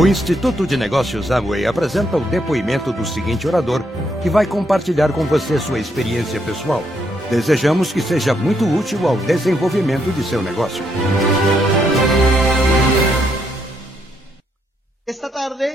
O Instituto de Negócios Amway apresenta o depoimento do seguinte orador, que vai compartilhar com você sua experiência pessoal. Desejamos que seja muito útil ao desenvolvimento de seu negócio.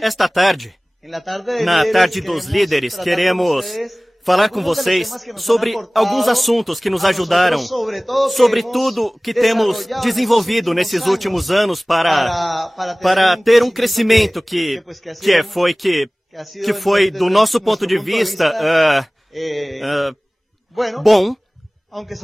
Esta tarde, na tarde dos líderes, queremos falar com vocês sobre alguns assuntos que nos ajudaram, sobre tudo que temos desenvolvido nesses últimos anos para, para ter um crescimento que, que é, foi que, que foi, do nosso ponto de vista, uh, uh, bom,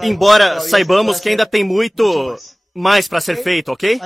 embora saibamos que ainda tem muito mais para ser feito, ok?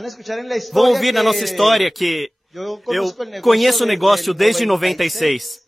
Vão ouvir na nossa história que eu conheço o negócio desde 96.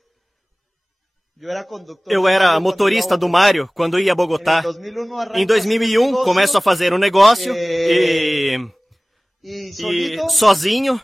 Eu era motorista do Mário quando ia a Bogotá. Em 2001, começo a fazer um negócio e, e sozinho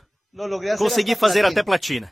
consegui fazer até platina.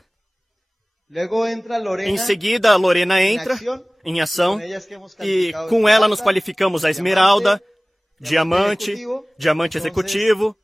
Em seguida, a Lorena entra em ação e com ela nos qualificamos a Esmeralda, Diamante, Diamante Executivo.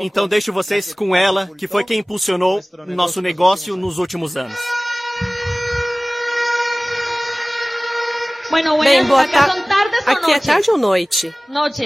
Então deixo vocês com ela, que foi quem impulsionou nosso negócio nos últimos anos. Bem, boa tarde. Aqui é tarde ou noite?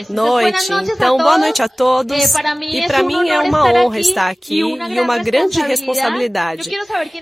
Noite. Então, boa noite a todos. E para mim é uma honra estar aqui e uma grande responsabilidade.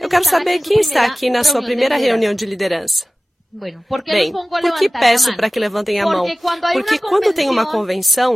Eu quero saber quem está aqui na sua primeira reunião de liderança. Bem, por que peço para que levantem a mão? Porque quando tem uma convenção,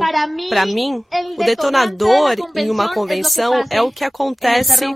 para mim, o detonador em uma convenção é o que acontece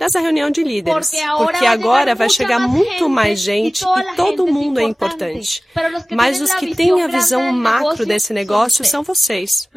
nessa reunião de líderes. Porque agora vai chegar muito mais gente e todo mundo é importante. Mas os que têm a visão macro desse negócio são vocês.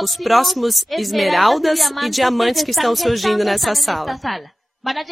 Os próximos esmeraldas e diamantes que estão surgindo nessa sala.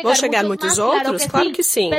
Vão chegar muitos outros? Claro que sim.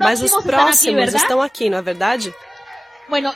Mas os próximos estão aqui, não é verdade?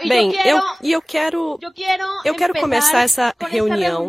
Bem, eu, e eu quero, eu quero começar essa reunião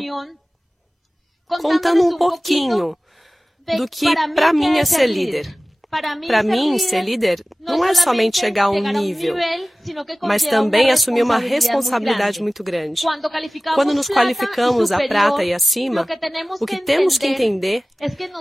contando um pouquinho do que para mim é ser líder. Para mim, ser líder não é somente chegar a um nível, mas também assumir uma responsabilidade muito grande. Quando nos qualificamos a prata e acima, o que temos que entender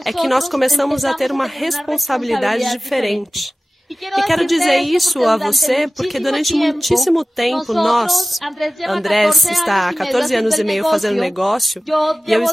é que nós começamos a ter uma responsabilidade diferente. E quero dizer isso a você porque durante muitíssimo tempo nós, Andrés está há 14 anos e meio fazendo negócio e eu,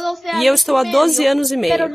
e eu estou há 12 anos e meio.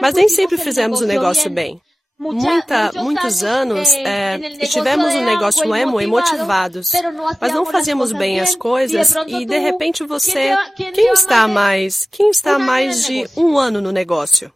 Mas nem sempre fizemos o negócio bem. Muita, muitos anos é, estivemos no negócio emo e motivados, mas não fazíamos bem as coisas e de repente você, quem está mais, quem está mais de um ano no negócio?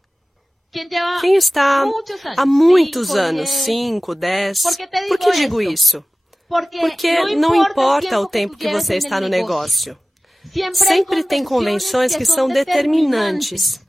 Quem está há muitos anos, cinco, dez? Por que digo isso? Porque não importa o tempo que você está no negócio. Sempre tem convenções que são determinantes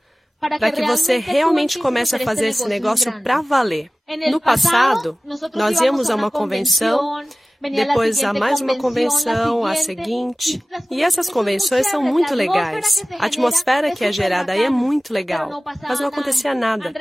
para que você realmente comece a fazer esse negócio para valer. No passado, nós íamos a uma convenção, depois a mais uma convenção, a seguinte. E essas convenções são muito legais. A atmosfera que é gerada aí é muito legal, mas não acontecia nada.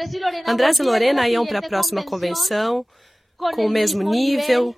Andrés e Lorena iam para a próxima convenção, com o mesmo nível,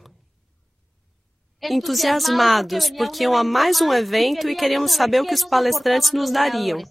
entusiasmados, porque iam a mais um evento e queríamos saber o que os palestrantes nos dariam.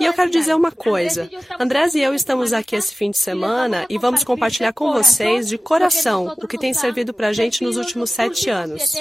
E eu quero dizer uma coisa. Andrés e eu estamos aqui esse fim de semana e vamos compartilhar com vocês de coração o que tem servido para a gente nos últimos sete anos.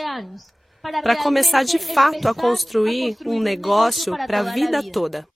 Para começar de fato a construir um negócio para a vida toda.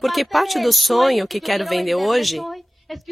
Porque parte do sonho que quero vender hoje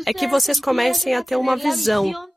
é que vocês comecem a ter uma visão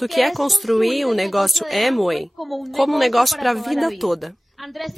do que é construir um negócio Amway como um negócio para a vida toda.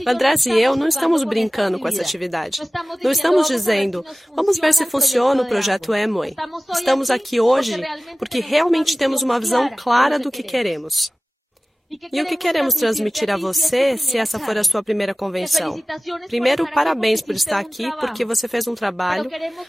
Andrés e eu não estamos brincando com essa atividade. Não estamos dizendo, vamos ver se funciona o projeto Amway. Estamos aqui hoje porque realmente temos uma visão clara do que queremos. E o que queremos transmitir a você se essa for a sua primeira convenção? Primeiro, parabéns por estar aqui, porque você fez um trabalho,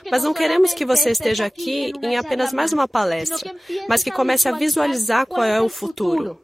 mas não queremos que você esteja aqui em apenas mais uma palestra, mas que comece a visualizar qual é o futuro.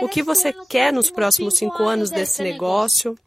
O que você quer nos próximos cinco anos desse negócio?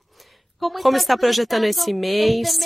Como está projetando esse mês?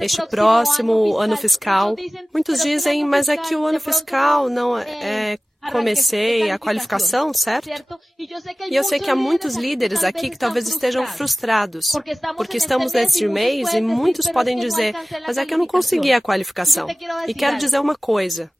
Este próximo ano fiscal? Muitos dizem, mas é que o ano fiscal não é comecei a qualificação, certo? E eu sei que há muitos líderes aqui que talvez estejam frustrados, porque estamos neste mês e muitos podem dizer, mas é que eu não consegui a qualificação. E quero dizer uma coisa.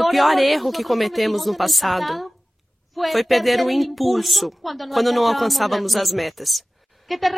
O pior erro que cometemos no passado foi perder o impulso quando não alcançávamos as metas.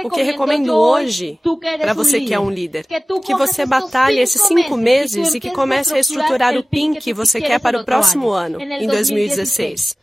O que recomendo hoje, para você que é um líder, que você batalhe esses cinco meses e que comece a estruturar o PIN que você quer para o próximo ano, em 2016.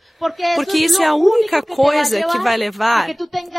Porque isso é a única coisa que vai levar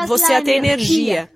você a ter energia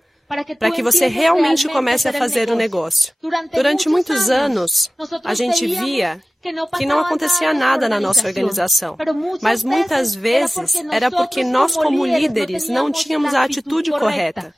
para que você realmente comece a fazer o negócio. Durante muitos anos, a gente via que não acontecia nada na nossa organização, mas muitas vezes era porque nós, como líderes, não tínhamos a atitude correta.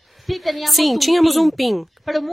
Sim, tínhamos um PIN,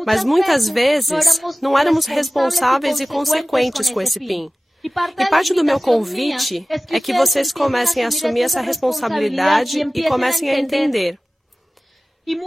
mas muitas vezes não éramos responsáveis e consequentes com esse PIN. E parte do meu convite é que vocês comecem a assumir essa responsabilidade e comecem a entender.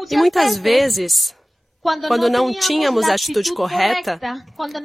E muitas vezes, quando não tínhamos a atitude correta,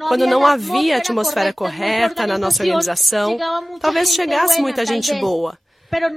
quando não havia a atmosfera correta na nossa organização, talvez chegasse muita gente boa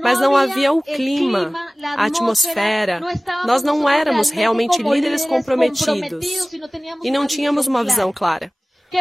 mas não havia o clima, a atmosfera. Nós não éramos realmente líderes comprometidos e não tínhamos uma visão clara.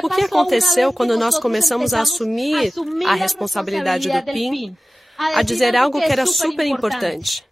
O que aconteceu quando nós começamos a assumir a responsabilidade do PIN, a dizer algo que era super importante?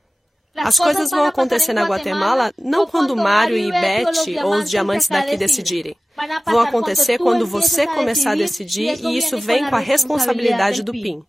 As coisas vão acontecer na Guatemala não quando Mário e Beth ou os diamantes daqui decidirem. Vão acontecer quando você começar a decidir e isso vem com a responsabilidade do PIN.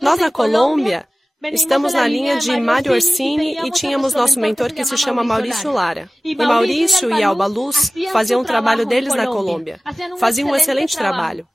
Nós na Colômbia Estamos na linha de Mário Orsini e tínhamos nosso mentor que se chama Maurício Lara. E Maurício e Alba Luz faziam o trabalho deles na Colômbia. Faziam um excelente trabalho.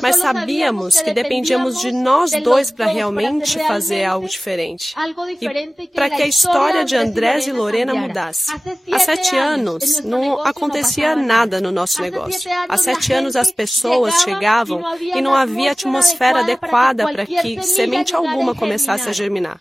Mas sabíamos que dependíamos de nós dois para realmente fazer algo diferente. E para que a história de Andrés e Lorena mudasse. Há sete anos não acontecia nada no nosso negócio. Há sete anos as pessoas chegavam e não havia atmosfera adequada para que semente alguma começasse a germinar.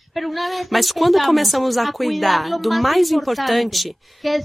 Mas quando começamos a cuidar do mais importante,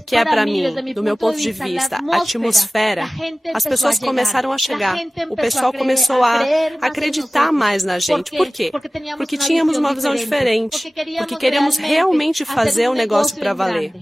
que é para mim, do meu ponto de vista, a atmosfera, as pessoas começaram a chegar. O pessoal pessoal começou a acreditar mais na gente. Por quê? Porque tínhamos uma visão diferente, porque queríamos realmente fazer o um negócio para valer.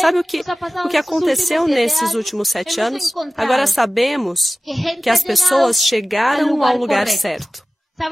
Sabe o que, o que aconteceu nesses últimos sete anos? Agora sabemos que as pessoas chegaram ao lugar certo.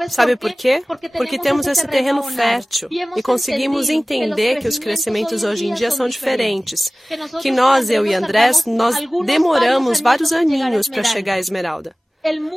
Sabe por quê? Porque temos esse terreno fértil e conseguimos entender que os crescimentos hoje em dia são diferentes. Que nós, eu e Andrés, nós demoramos vários aninhos para chegar à Esmeralda.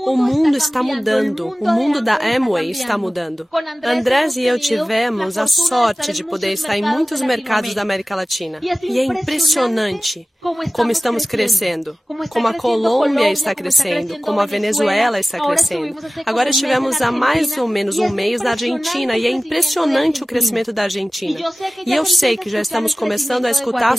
O mundo está mudando. O mundo da Amway está mudando. Andrés e eu tivemos a sorte de poder estar em muitos mercados da América Latina. E é impressionante como estamos crescendo, como a Colômbia está crescendo, como a Venezuela está crescendo. Agora estivemos há mais ou menos um mês na Argentina e é impressionante o crescimento da Argentina. E eu sei que já estamos começando a escutar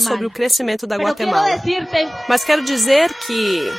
sobre o crescimento da Guatemala. Mas quero dizer que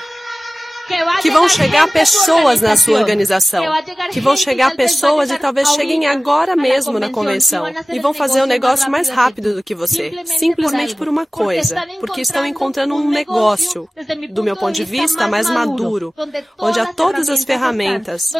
que vão chegar pessoas na sua organização, que vão chegar pessoas e talvez cheguem agora mesmo na convenção e vão fazer o negócio mais rápido do que você, simplesmente por uma coisa, porque estão encontrando um negócio, do meu ponto de vista, mais maduro, onde há todas as ferramentas,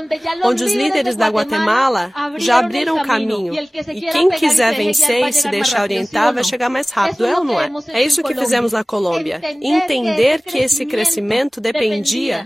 onde os líderes da Guatemala já abriram o caminho. e quem quiser vencer e se deixar orientar vai chegar mais rápido, é ou não é? É isso que fizemos na Colômbia, entender que esse crescimento dependia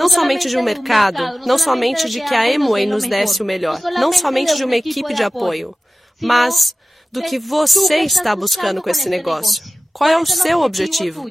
não somente de um mercado, não somente de que a Emway nos desse o melhor, não somente de uma equipe de apoio, mas do que você está buscando com esse negócio. Qual é o seu objetivo?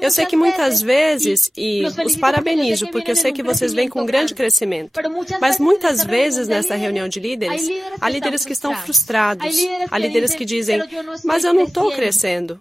Eu sei que muitas vezes, e os parabenizo, porque eu sei que vocês vêm com grande crescimento, mas muitas vezes nessa reunião de líderes, há líderes que estão frustrados, há líderes que dizem, mas eu não estou crescendo.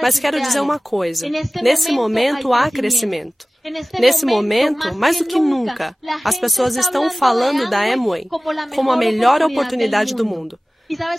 Mas quero dizer uma coisa: nesse momento há crescimento. Nesse momento, mais do que nunca, as pessoas estão falando da Amway como a melhor oportunidade do mundo.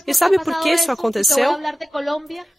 E sabe por que isso aconteceu?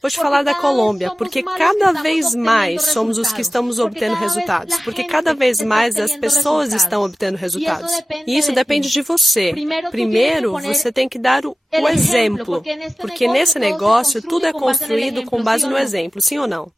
Vou te falar da Colômbia, porque cada vez mais somos os que estamos obtendo resultados, porque cada vez mais as pessoas estão obtendo resultados. E isso depende de você. Primeiro, você tem que dar o, o exemplo, porque nesse negócio tudo é construído com base no exemplo, sim ou não?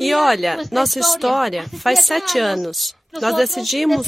E olha, nossa história faz sete anos. Nós decidimos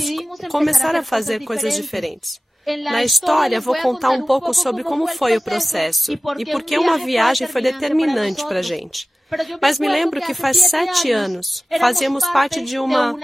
começar a fazer coisas diferentes. Na história, vou contar um pouco sobre como foi o processo e por que uma viagem foi determinante para a gente. Mas me lembro que faz sete anos fazíamos parte de uma,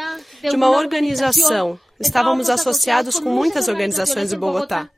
de uma organização Estávamos associados com muitas organizações de Bogotá.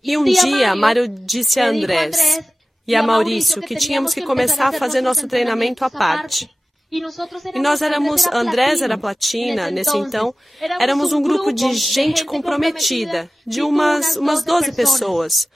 E um dia, Mário disse a Andrés e a Maurício que tínhamos que começar a fazer nosso treinamento à parte. E nós éramos, Andrés era platina, nesse então, éramos um grupo de gente comprometida, de umas, umas 12 pessoas.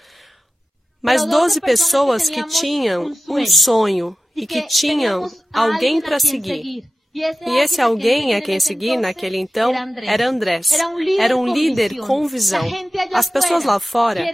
Mas 12 pessoas que tinham um sonho e que tinham alguém para seguir. E esse alguém a quem seguir naquele então era Andrés. Era um líder com visão. As pessoas lá fora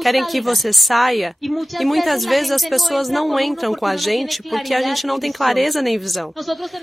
querem que você saia e muitas vezes as pessoas não entram com a gente porque a gente não tem clareza nem visão.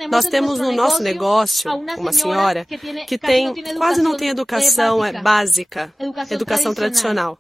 Nós temos no nosso negócio uma senhora que tem quase não tem educação é básica, educação tradicional.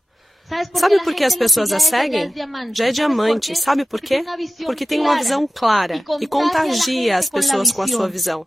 Sabe por que as pessoas a seguem? Já é diamante. Sabe por quê? Porque tem uma visão clara e contagia as pessoas com a sua visão,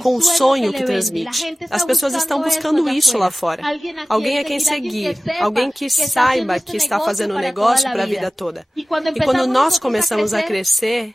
com o sonho que transmite. As pessoas estão buscando isso lá fora. Alguém a quem seguir, alguém que saiba que está fazendo um negócio para a vida toda. E quando nós começamos a crescer,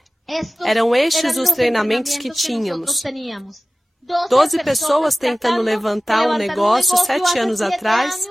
eram estes os treinamentos que tínhamos. Doze pessoas tentando levantar um negócio sete anos atrás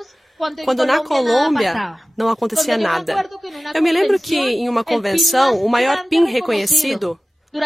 quando na Colômbia não acontecia nada. Eu me lembro que em uma convenção, o maior PIN reconhecido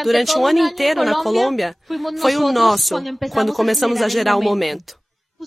durante um ano inteiro na Colômbia foi o nosso, quando começamos a gerar o momento.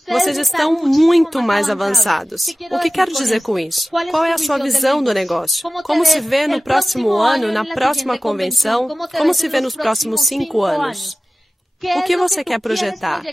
Vocês estão muito mais avançados. O que quero dizer com isso? Qual é a sua visão do negócio? Como se vê no próximo ano, na próxima convenção? Como se vê nos próximos cinco anos? O que você quer projetar?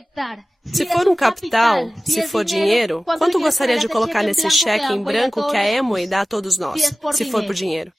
Se for um capital, se for dinheiro, quanto gostaria de colocar nesse cheque em branco que a Amway dá a todos nós, se for por dinheiro?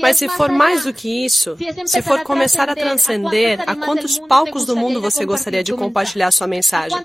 Mas se for mais do que isso, se for começar a transcender, a quantos palcos do mundo você gostaria de compartilhar sua mensagem?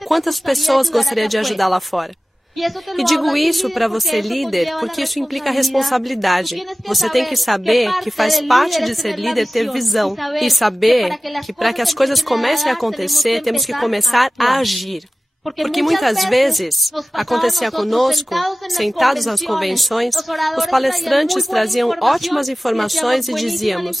Quantas pessoas gostaria de ajudar lá fora? E digo isso para você, líder, porque isso implica responsabilidade. Você tem que saber que faz parte de ser líder ter visão e saber que para que as coisas comecem a acontecer, temos que começar a agir. Porque muitas vezes acontecia conosco, sentados nas convenções, os palestrantes traziam ótimas informações e dizíamos,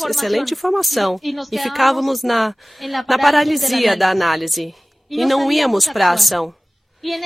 excelente informação, e ficávamos na, na paralisia da análise. E não íamos para a ação.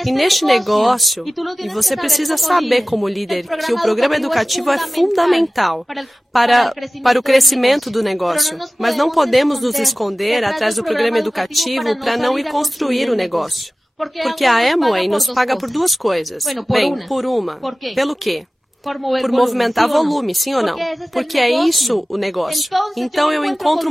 E neste negócio, e você precisa saber como líder que o programa educativo é fundamental para, para o crescimento do negócio, mas não podemos nos esconder atrás do programa educativo para não ir construir o negócio. Porque a Amway nos paga por duas coisas. Bem, por uma. Pelo quê? Por movimentar volume, sim ou não? Porque é isso o negócio. Então eu encontro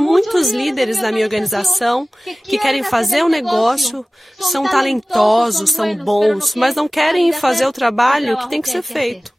muitos líderes na minha organização que querem fazer o negócio, são talentosos, são bons, mas não querem fazer o trabalho que tem que ser feito,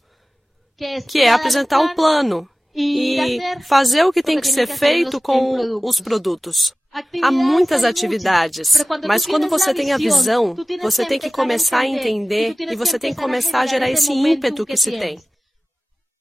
que é apresentar um plano e fazer o que tem que ser feito com os produtos. Há muitas atividades, mas quando você tem a visão, você tem que começar a entender e você tem que começar a gerar esse ímpeto que se tem.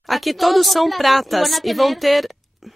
Aqui todos são pratas e vão ter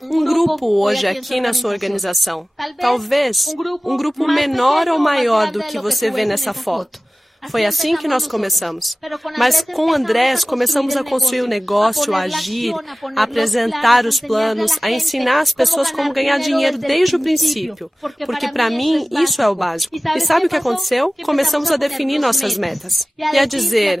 um grupo hoje aqui na sua organização. Talvez um grupo menor ou maior do que você vê nessa foto. Foi assim que nós começamos. Mas com Andrés, começamos a construir o negócio, a agir, a apresentar os planos, a ensinar as pessoas como ganhar dinheiro desde o princípio. Porque para mim, isso é o básico. E sabe o que aconteceu? Começamos a definir nossas metas. E a dizer,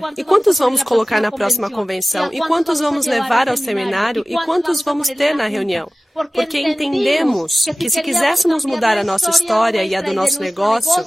e quantos vamos colocar na próxima convenção? E quantos vamos levar ao seminário? E quantos vamos ter na reunião? Porque entendemos que se quiséssemos mudar a nossa história e a do nosso negócio,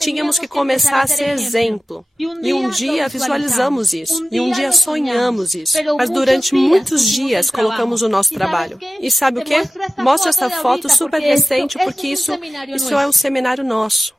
Tínhamos que começar a ser exemplo. E um dia visualizamos isso. E um dia sonhamos isso. Mas durante muitos dias colocamos o nosso trabalho. E sabe o que? Mostra essa foto super recente porque isso, isso é um seminário nosso.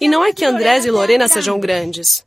E não é que Andrés e Lorena sejam grandes.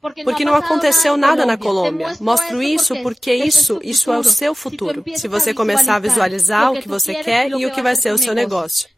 Porque não aconteceu nada na Colômbia. Mostro isso porque isso, isso é o seu futuro. Se você começar a visualizar o que você quer e o que vai ser o seu negócio.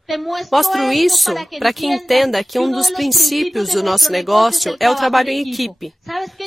Mostro isso para que entenda que um dos princípios do nosso negócio é o trabalho em equipe.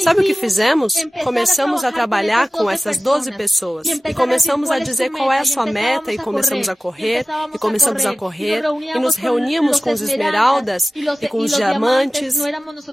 Sabe o que fizemos? Começamos a trabalhar com essas 12 pessoas e começamos a dizer qual é a sua meta e começamos a correr e começamos a correr e nos reuníamos com os esmeraldas e com os diamantes.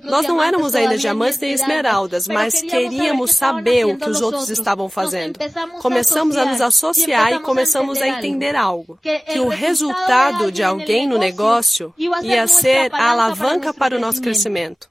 Nós não éramos ainda diamantes nem esmeraldas, mas queríamos saber o que os outros estavam fazendo. Começamos a nos associar e começamos a entender algo, que o resultado de alguém no negócio ia ser a alavanca para o nosso crescimento.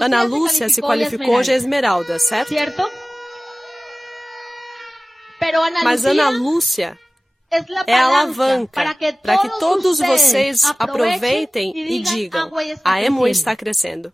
Ana Lúcia se qualificou hoje a esmeralda, certo? Mas Ana Lúcia é a alavanca para que todos vocês aproveitem e digam: a Emo está crescendo.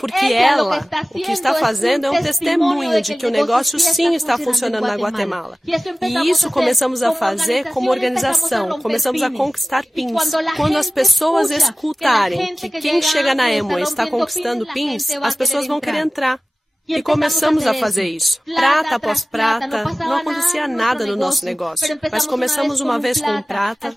Porque ela, o que está fazendo é um testemunho de que o negócio sim está funcionando na Guatemala. E isso começamos a fazer como organização, começamos a conquistar pins. Quando as pessoas escutarem que quem chega na Emo está conquistando pins, as pessoas vão querer entrar. E começamos a fazer isso. Prata após prata, não acontecia nada no nosso negócio. Mas começamos uma vez com prata,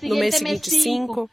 no mês seguinte cinco,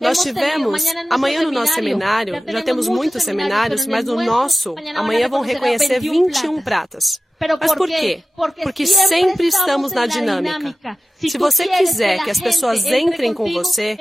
nós tivemos, amanhã no nosso seminário, já temos muitos seminários, mas no nosso, amanhã vão reconhecer 21 pratas. Mas por quê? Porque sempre estamos na dinâmica. Se você quiser que as pessoas entrem com você,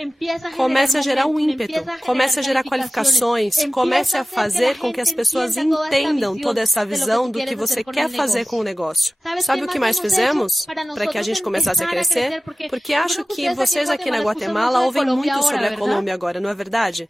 comece a gerar um ímpeto, comece a gerar qualificações, comece a fazer com que as pessoas entendam toda essa visão do que você quer fazer com o negócio. Sabe o que mais fizemos para que a gente começasse a crescer? Porque acho que vocês aqui na Guatemala ouvem muito sobre a Colômbia agora, não é verdade?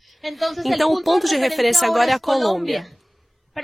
Então, o ponto de referência agora é a Colômbia.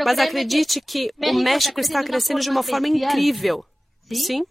Mas acredite que o México está crescendo de uma forma incrível. Sim?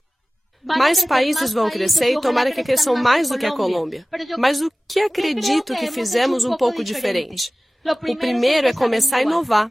Mais países vão crescer e tomara que cresçam mais do que a Colômbia. Mas o que acredito que fizemos um pouco diferente? O primeiro é começar a inovar.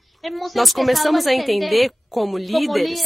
Nós começamos a entender, como líderes,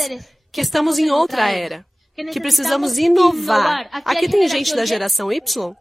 que estamos em outra era, que precisamos inovar. Aqui tem gente da geração Y?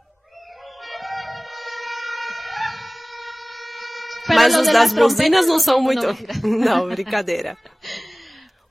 Mas os das buzinas não são muito. Não, brincadeira.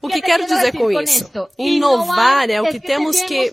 O que quero dizer com isso? Inovar é o que temos que.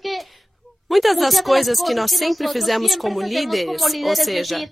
Muitas das coisas que nós sempre fizemos como líderes, ou seja,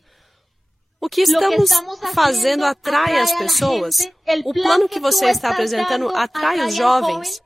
o que estamos fazendo atrai as pessoas. O plano que você está apresentando atrai os jovens.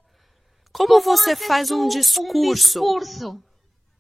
Como você faz um discurso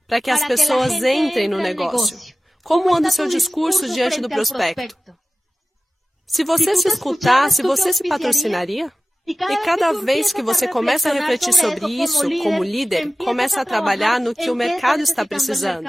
para que as pessoas entrem no negócio? Como anda seu discurso diante do prospecto? Se você se escutasse, você se patrocinaria? E cada vez que você começa a refletir sobre isso como líder, começa a trabalhar no que o mercado está precisando.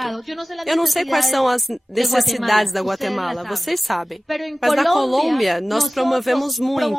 Eu não sei quais são as necessidades da Guatemala, vocês sabem. Mas na Colômbia, nós promovemos muito.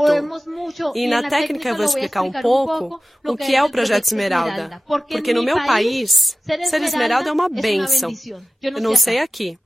E na técnica eu vou explicar um pouco o que é o Projeto Esmeralda. Porque no meu país, ser Esmeralda é uma benção. Eu não sei aqui.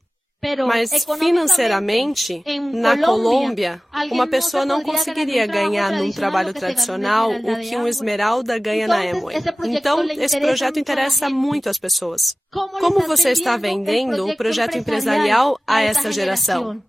Mas financeiramente, na Colômbia, uma pessoa não conseguiria ganhar num trabalho tradicional o que um esmeralda ganha na Amway. Então, esse projeto interessa muito às pessoas. Como você está vendendo o projeto empresarial a essa geração?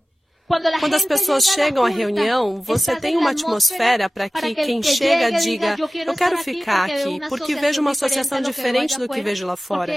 Quando as pessoas chegam à reunião, você tem uma atmosfera para que quem chega diga: Eu quero ficar aqui, porque vejo uma associação diferente do que vejo lá fora.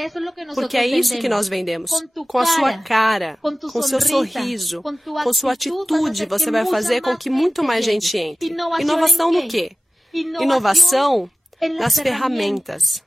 Porque é isso que nós vendemos. Com a sua cara, com o seu sorriso, com sua atitude, você vai fazer com que muito mais gente entre. Inovação no quê? Inovação nas ferramentas.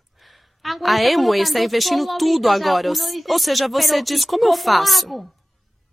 A Emway está investindo tudo agora. Ou seja, você diz: Como eu faço?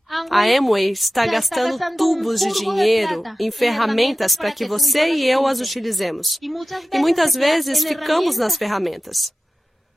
A Amway está gastando tubos de dinheiro em ferramentas para que você e eu as utilizemos. E muitas vezes ficamos nas ferramentas.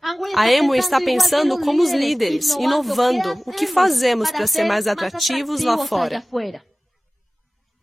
A Amway está pensando como os líderes, inovando o que fazemos para ser mais atrativos lá fora.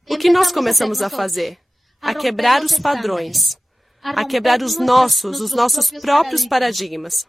O que nós começamos a fazer? A quebrar os padrões, a quebrar os nossos, os nossos próprios paradigmas,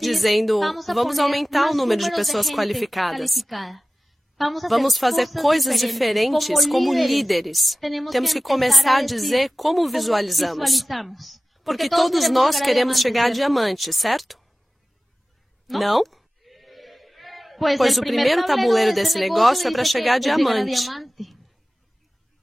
dizendo: vamos aumentar o número de pessoas qualificadas. Vamos fazer coisas diferentes como líderes. Temos que começar a dizer como visualizamos. Porque todos nós queremos chegar a diamante, certo? Não? Pois o primeiro tabuleiro desse negócio é para chegar a diamante.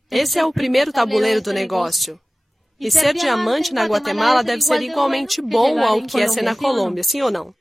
Esse é o primeiro tabuleiro do negócio. E ser diamante na Guatemala deve ser igualmente bom ao que é ser na Colômbia, sim ou não?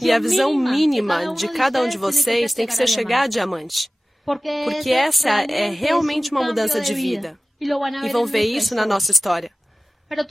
E a visão mínima de cada um de vocês tem que ser chegar a diamante. Porque essa é realmente uma mudança de vida. E vão ver isso na nossa história.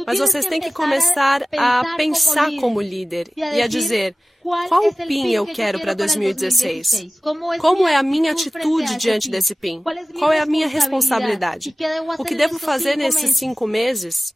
Mas vocês têm que começar a pensar como líder e a dizer: qual PIN eu quero para 2016? Como é a minha atitude diante desse PIN? Qual é a minha responsabilidade? O que devo fazer nesses cinco meses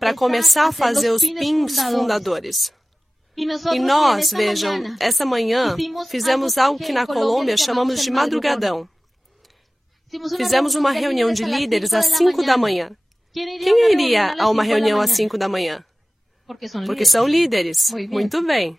para começar a fazer os PINs fundadores? E nós, vejam, essa manhã fizemos algo que na Colômbia chamamos de madrugadão. Fizemos uma reunião de líderes às 5 da manhã. Quem iria a uma reunião às 5 da manhã? Porque são líderes. Muito bem.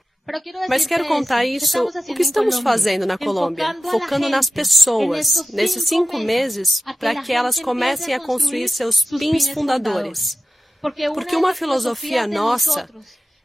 Mas quero contar isso, o que estamos fazendo na Colômbia, focando nas pessoas, nesses cinco meses, para que elas comecem a construir seus pins fundadores. Porque uma filosofia nossa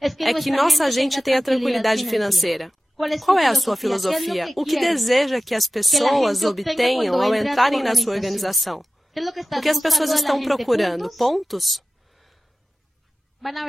é que nossa gente tenha tranquilidade financeira. Qual é a sua filosofia? O que deseja que as pessoas obtenham ao entrarem na sua organização? O que as pessoas estão procurando? Pontos?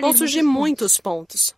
Vão surgir muitos pontos.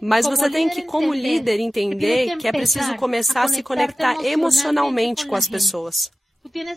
Mas você tem que, como líder, entender que é preciso começar a se conectar emocionalmente com as pessoas.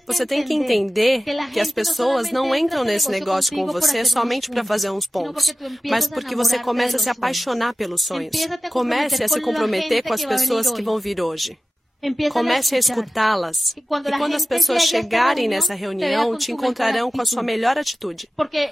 Você tem que entender que as pessoas não entram nesse negócio com você somente para fazer uns pontos, mas porque você começa a se apaixonar pelos sonhos. Comece a se comprometer com as pessoas que vão vir hoje. Comece a escutá-las. E quando as pessoas chegarem nessa reunião, te encontrarão com a sua melhor atitude.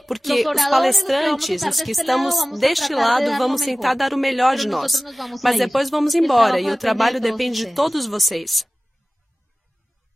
Porque os palestrantes, os que estamos deste lado, vamos tentar dar o melhor de nós. Mas depois vamos embora e o trabalho depende de todos vocês.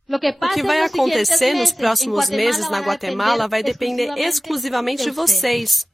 O que vai acontecer nos próximos meses na Guatemala vai depender exclusivamente de vocês,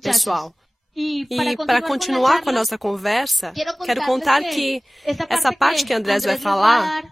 pessoal. E para continuar com a nossa conversa, quero contar que essa parte que Andrés vai falar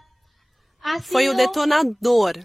foi o detonador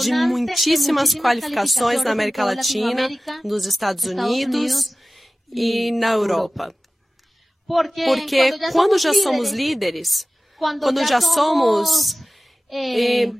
de muitíssimas qualificações na América Latina, nos Estados Unidos e na Europa. Porque quando já somos líderes, quando já somos é,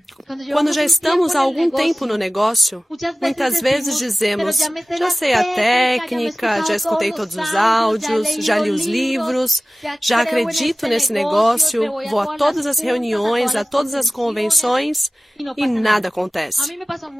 quando já estamos há algum tempo no negócio, muitas vezes dizemos: já sei a técnica, já escutei todos os áudios, já li os livros, já acredito nesse negócio, vou a todas as reuniões, a todas as convenções e nada acontece.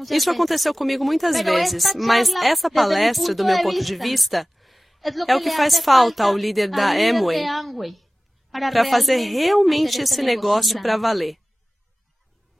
Isso aconteceu comigo muitas vezes, mas essa palestra, do meu ponto de vista, é o que faz falta ao líder da Amway para fazer realmente esse negócio para valer.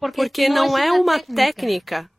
Porque não é uma técnica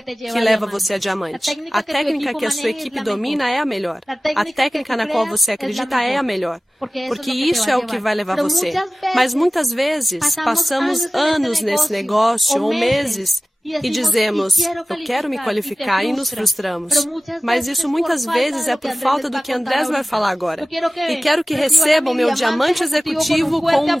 que leva você a diamante. A técnica que a sua equipe domina é a melhor. A técnica na qual você acredita é a melhor. Porque isso é o que vai levar você. Mas muitas vezes passamos anos nesse negócio ou meses e dizemos, eu quero me qualificar e nos frustramos. Mas isso muitas vezes é por falta do que Andrés vai falar agora. E quero que recebam meu diamante executivo com um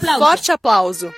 forte aplauso.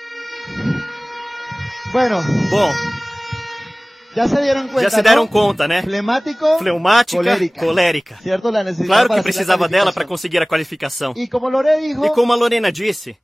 Bueno. Bom. Já se, Já se deram conta, né? Flemático, Fleumática, colérica. colérica. Claro que precisava dela para conseguir a qualificação. E como, dijo, e como a Lorena disse,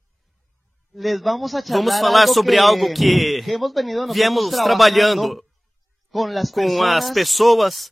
vamos, vamos falar sobre algo que viemos trabalhando com as pessoas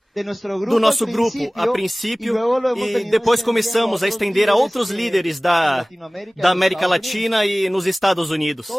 do nosso grupo a princípio e depois começamos a estender a outros líderes da, da América Latina e nos Estados Unidos.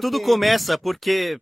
Tudo começa porque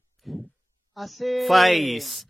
faz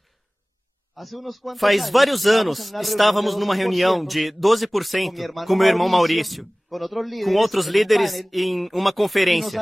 Faz vários anos estávamos numa reunião de 12% com meu irmão Maurício, com outros líderes em uma conferência,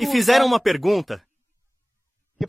e fizeram uma pergunta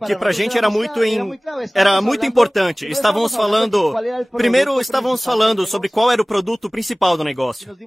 que para a gente era muito, em, era muito importante. Estávamos falando, primeiro estávamos falando sobre qual era o produto principal do negócio.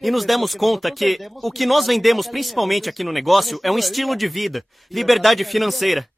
E nos demos conta que o que nós vendemos principalmente aqui no negócio é um estilo de vida, liberdade financeira.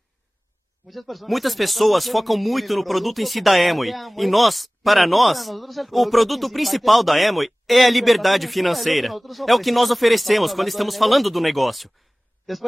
Muitas pessoas focam muito no produto em si da Amway. E nós, para nós, o produto principal da Amway é a liberdade financeira. É o que nós oferecemos quando estamos falando do negócio.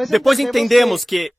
Depois entendemos que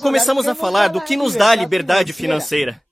começamos a falar do que nos dá liberdade financeira.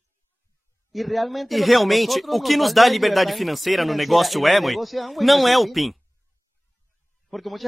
E realmente, o que nos dá liberdade financeira no negócio Amway não é o PIN.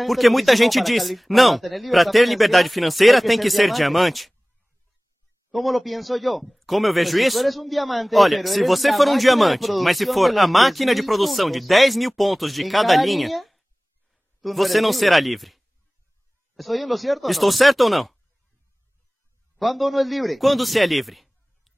Porque muita gente diz, não, para ter liberdade financeira tem que ser diamante. Como eu vejo isso? Olha, se você for um diamante, mas se for a máquina de produção de 10 mil pontos de cada linha, você não será livre. Estou certo ou não? Quando se é livre?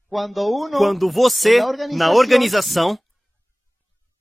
Quando você, na organização,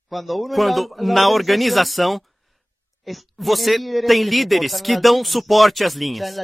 quando na organização, você tem líderes que dão suporte às linhas.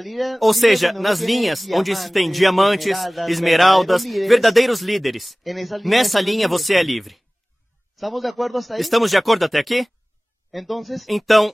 Ou seja, nas linhas onde se tem diamantes, esmeraldas, verdadeiros líderes. Nessa linha você é livre. Estamos de acordo até aqui? Então,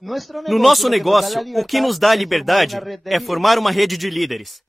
no nosso negócio, o que nos dá liberdade é formar uma rede de líderes.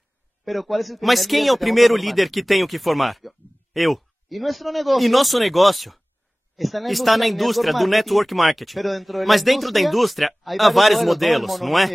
Mas quem é o primeiro líder que tenho que formar? Eu. E nosso negócio está na indústria do network marketing. Mas dentro da indústria há vários modelos, não é?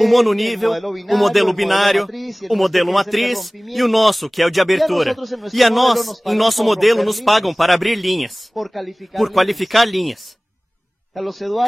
O mononível, o modelo binário, o modelo matriz e o nosso, que é o de abertura. E a nós, em nosso modelo, nos pagam para abrir linhas, por qualificar linhas.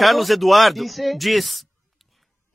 Carlos Eduardo diz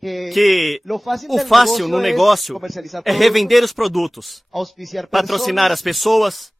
que o fácil no negócio é revender os produtos, patrocinar as pessoas,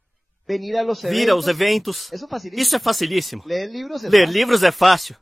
vir aos eventos. Isso é facilíssimo. Ler livros é fácil.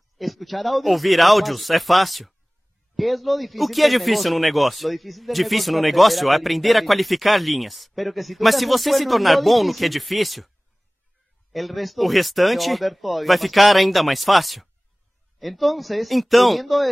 Ouvir áudios é fácil. O que é difícil no negócio? Difícil no negócio é aprender a qualificar linhas. Mas se você se tornar bom no que é difícil, o restante vai ficar ainda mais fácil. Então,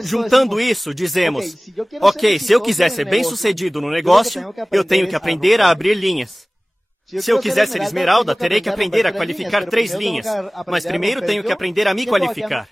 juntando isso, dizemos: ok, se eu quiser ser bem sucedido no negócio, eu tenho que aprender a abrir linhas. Se eu quiser ser esmeralda, terei que aprender a qualificar três linhas. Mas primeiro tenho que aprender a me qualificar.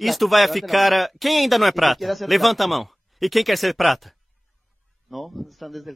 Isto vai ficar a... Quem ainda não é prata? Levanta a mão. E quem quer ser prata?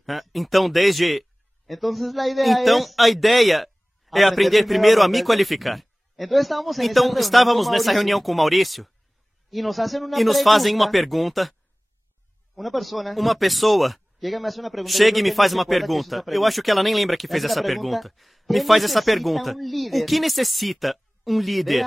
Ah, então, desde. Então, a ideia é aprender primeiro a me qualificar. Então, estávamos nessa reunião com o Maurício e nos fazem uma pergunta. Uma pessoa chega e me faz uma pergunta. Eu acho que ela nem lembra que fez essa pergunta. Me faz essa pergunta. O que necessita um líder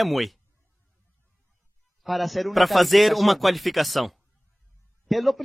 Amway para fazer uma qualificação?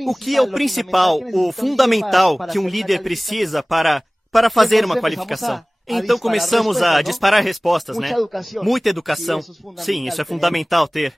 O que é o principal, o fundamental que um líder precisa para, para fazer uma qualificação? Então começamos a disparar respostas, né? Muita educação. Sim, isso é fundamental ter.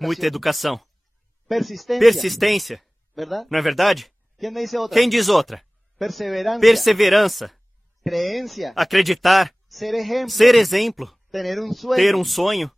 Muita educação. Persistência. Não é verdade? Quem diz outra? Perseverança. Acreditar. Ser exemplo. Ter um sonho.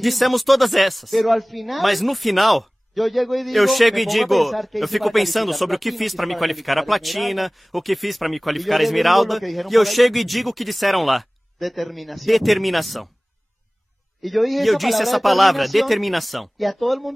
Dissemos todas essas. Mas no final, eu chego e digo, eu fico pensando sobre o que fiz para me qualificar a platina, o que fiz para me qualificar a esmeralda, e eu chego e digo o que disseram lá. Determinação. E eu disse essa palavra, determinação.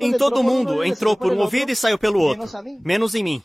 Em todo mundo entrou por um ouvido e saiu pelo outro, menos em mim.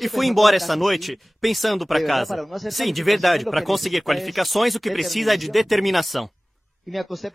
E fui embora essa noite pensando para casa. Sim, de verdade, para conseguir qualificações o que precisa é de determinação.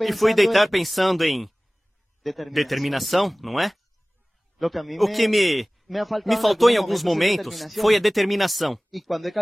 E fui deitar pensando em determinação, não é? O que me me faltou em alguns momentos foi a determinação. E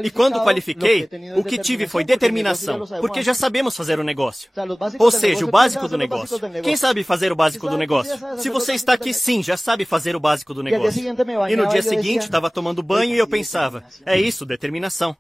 quando qualifiquei, o que tive foi determinação, porque já sabemos fazer o negócio. Ou seja, o básico do negócio. Quem sabe fazer o básico do negócio? Se você está aqui, sim, já sabe fazer o básico do negócio. E no dia seguinte, estava tomando banho e eu pensava, é isso, determinação.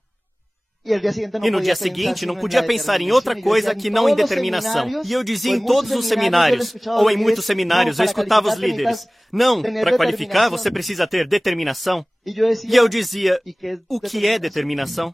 E no dia seguinte não podia pensar em outra coisa que não em determinação. E eu dizia em todos os seminários, ou em muitos seminários, eu escutava os líderes: Não, para qualificar você precisa ter determinação. E eu dizia: O que é determinação?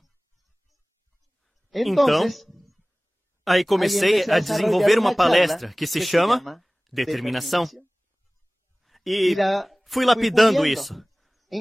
Então, aí comecei a desenvolver uma palestra que se chama Determinação. E fui lapidando isso.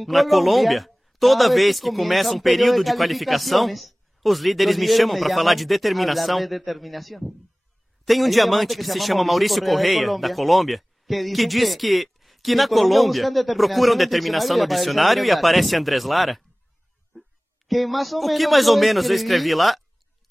Na Colômbia, toda vez que começa um período de qualificação, os líderes me chamam para falar de determinação. Tem um diamante que se chama Maurício Correia, da Colômbia, que diz que, que na Colômbia procuram determinação no dicionário e aparece Andrés Lara. O que mais ou menos eu escrevi lá?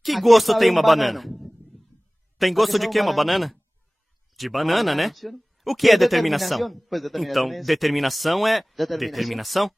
Que gosto tem uma banana? Tem gosto de que uma banana? De banana, né? O que é determinação? Então, determinação é determinação.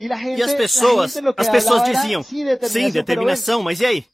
E as pessoas, as pessoas diziam, sim, determinação, mas e aí?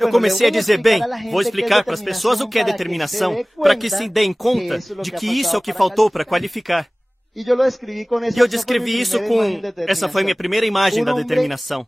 Eu comecei a dizer, bem, vou explicar para as pessoas o que é determinação, para que se deem conta de que isso é o que faltou para qualificar. E eu descrevi isso com. Essa foi minha primeira imagem da determinação.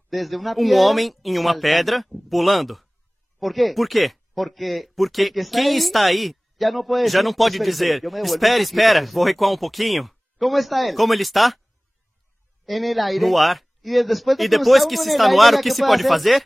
Um homem em uma pedra pulando. Por quê? Porque quem está aí já não pode dizer: espera, espera, vou recuar um pouquinho. Como ele está? No ar. E depois que se está no ar, o que se pode fazer?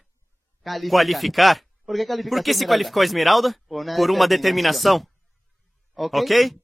Qualificar. Por que se qualificou a esmeralda? Por uma determinação. Ok?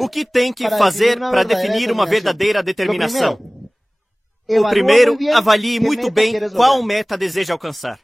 O que tem que fazer para definir uma verdadeira determinação? O primeiro, avalie muito bem qual meta deseja alcançar.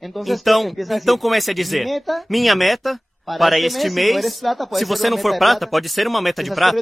Então, então comece a dizer: minha meta para este mês. Se você não for prata, pode ser uma meta de prata.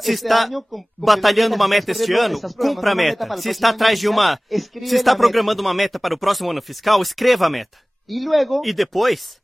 Se está batalhando uma meta este ano, cumpra a meta. Se está atrás de uma. Se está programando uma meta para o próximo ano fiscal, escreva a meta. E depois,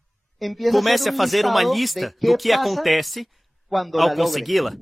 comece a fazer uma lista do que acontece ao consegui-la.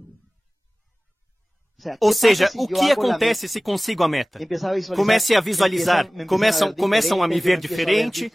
Ou seja, o que acontece se consigo a meta? Comece a visualizar, começam, começam a me ver diferente,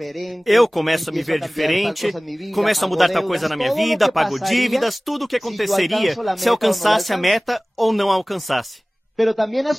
eu começo a me ver diferente, começo a mudar tal coisa na minha vida, pago dívidas, tudo o que aconteceria se alcançasse a meta ou não alcançasse.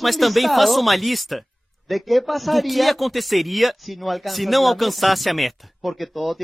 Mas também faço uma lista do que aconteceria se não alcançasse a meta.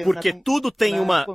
Porque tudo tem uma,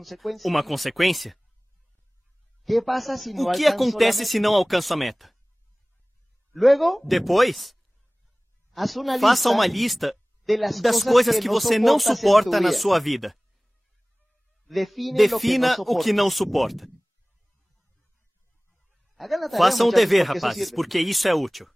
uma consequência. O que acontece se não alcanço a meta? Depois, faça uma lista das coisas que você não suporta na sua vida. Defina o que não suporta. Faça um dever, rapazes, porque isso é útil.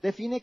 Defina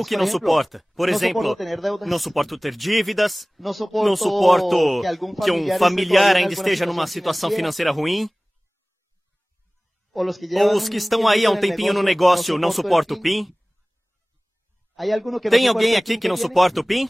o que não suporta. Por exemplo, não suporto ter dívidas, não suporto que um familiar ainda esteja numa situação financeira ruim. Ou os que estão aí há um tempinho no negócio não suportam o PIN? Tem alguém aqui que não suporta o PIN?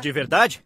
De verdade?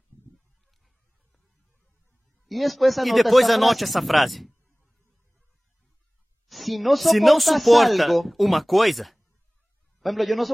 E depois anote essa frase. Se não suporta uma coisa,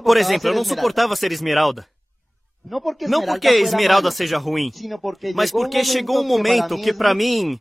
por exemplo, eu não suportava ser esmeralda. Não porque esmeralda seja ruim, mas porque chegou um momento que para mim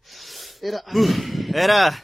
era.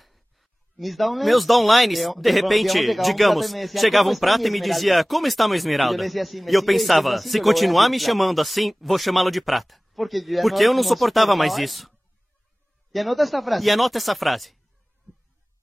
Meus downlines, de repente, digamos, chegavam prata e me dizia, como está meu esmeralda? E eu pensava, se continuar me chamando assim, vou chamá-lo de prata. Porque eu não suportava mais isso. E anota essa frase.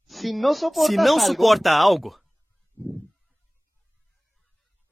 Se não suporta algo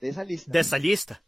dessa lista,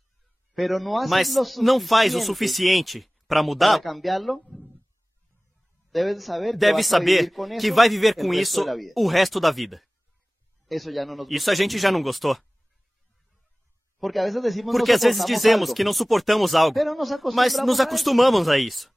mas não faz o suficiente para mudar, deve saber que vai viver com isso o resto da vida. Isso a gente já não gostou. Porque às vezes dizemos que não suportamos algo, mas nos acostumamos a isso.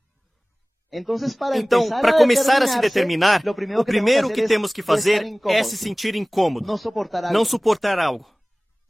Então, para começar a se determinar, o primeiro que temos que fazer é se sentir incômodo, não suportar algo.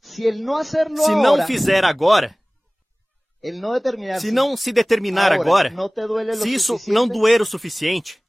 Se não fizer agora, se não se determinar agora, se isso não doer o suficiente,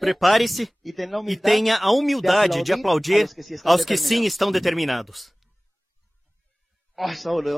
prepare-se e tenha a humildade de aplaudir aos que sim estão determinados.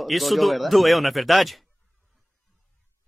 Isso do, doeu, na verdade?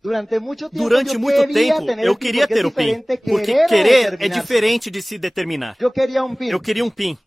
Durante muito tempo eu queria ter o PIN, porque querer é diferente de se determinar. Eu queria um PIN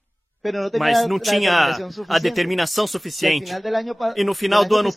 mas não tinha a determinação suficiente. E no final do ano,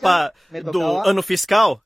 do ano fiscal,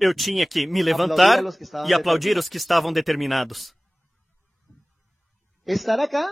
eu tinha que me levantar e aplaudir os que estavam determinados.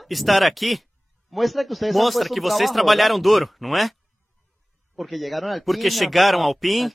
Estar aqui mostra que vocês trabalharam duro, não é? Porque chegaram ao PIN,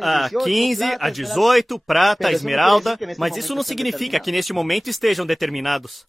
a 15, a 18, prata, a esmeralda, mas isso não significa que neste momento estejam determinados.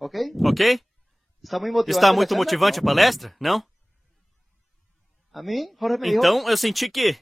Ok? Está muito, Está muito motivante a palestra? Não? Então eu senti que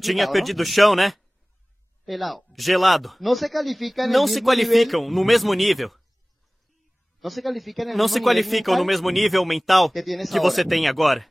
tinha perdido o chão, né? Gelado. Não se qualificam no mesmo nível. Não se qualificam no mesmo nível mental que você tem agora.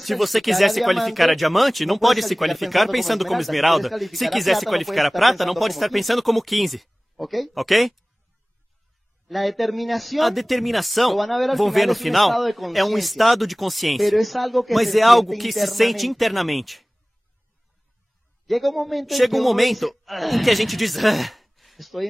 Se você quiser se qualificar a diamante, não pode se qualificar pensando como esmeralda. Se quiser se qualificar a prata, não pode estar pensando como 15. Ok? A determinação, vão ver no final, é um estado de consciência, mas é algo que se sente internamente. Chega um momento em que a gente diz: ah,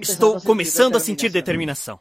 Estou começando a sentir determinação.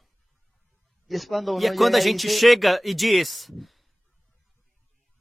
E é quando a gente chega e diz: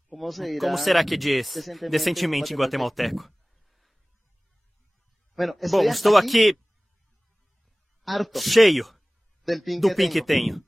Como será que diz decentemente em guatemalteco? Bom, estou aqui cheio do PIN que tenho.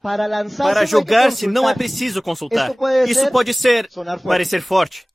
Para jogar-se não é preciso consultar. Isso pode ser parecer forte.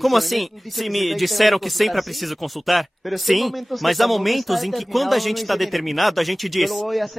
Como assim? Se me disseram que sempre é preciso consultar? Sim, mas há momentos em que quando a gente está determinado, a gente diz,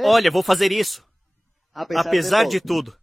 olha, vou fazer isso. Apesar de tudo.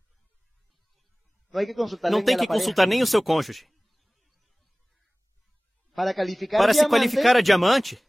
Não tem que consultar nem o seu cônjuge. Para se qualificar a diamante,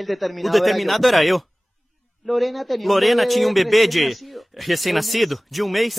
o determinado era eu. Lorena tinha um bebê de recém-nascido, de um mês.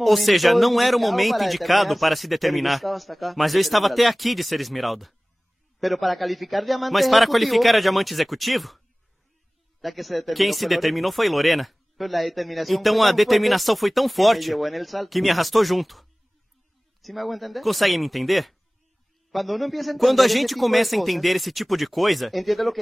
Ou seja, não era o momento indicado para se determinar. Mas eu estava até aqui de ser esmeralda. Mas para qualificar a diamante executivo, quem se determinou foi Lorena. Então a determinação foi tão forte que me arrastou junto. Conseguem me entender? Quando a gente começa a entender esse tipo de coisa,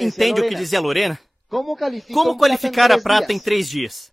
entende o que dizia Lorena? Como qualificar a prata em três dias?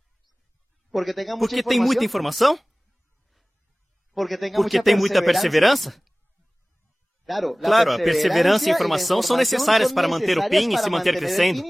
Porque tem muita informação? Porque tem muita perseverança? Claro, a perseverança e a informação são necessárias para manter o PIN e se manter crescendo.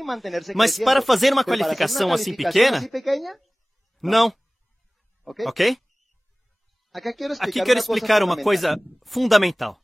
Mas para fazer uma qualificação assim pequena? Não. Ok? Aqui quero explicar uma coisa fundamental.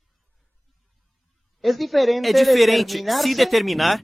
É diferente se determinar,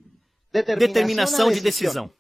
determinação de decisão.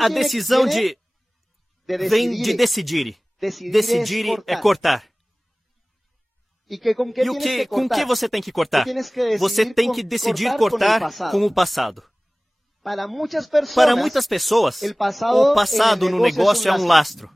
A decisão de vem de decidir. Decidir é cortar. E o que, com que você tem que cortar? Você tem que decidir cortar com o passado. Para muitas pessoas, o passado no negócio é um lastro.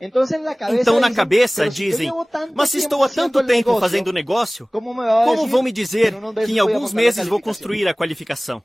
Então, na cabeça, dizem: Mas se estou há tanto tempo fazendo negócio, como vão me dizer que em alguns meses vou construir a qualificação?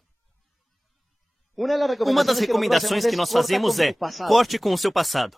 Uma das recomendações que nós fazemos é: corte com o seu passado.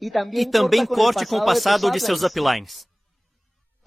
E também corte com o passado de seus uplines.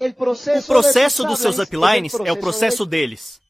O processo dos seus uplines é o processo deles.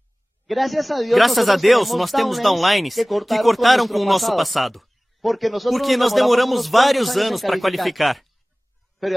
Graças a Deus, nós temos downlines que cortaram com o nosso passado. Porque nós demoramos vários anos para qualificar.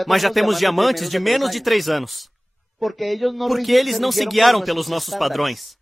Mas já temos diamantes de menos de três anos. Porque eles não se guiaram pelos nossos padrões.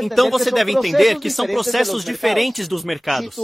Então você deve entender que são processos diferentes dos mercados.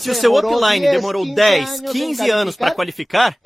Se o seu upline demorou 10, 15 anos para qualificar,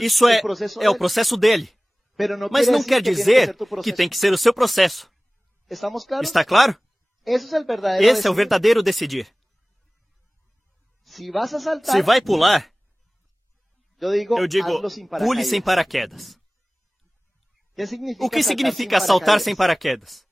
isso é, é o processo dele. Mas não quer dizer que tem que ser o seu processo. Está claro? Esse é o verdadeiro decidir. Se vai pular, eu digo, pule sem paraquedas. O que significa saltar sem paraquedas?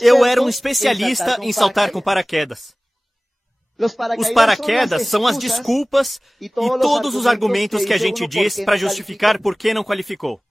Eu era um especialista em saltar com paraquedas. Os paraquedas são as desculpas e todos os argumentos que a gente diz para justificar por que não qualificou.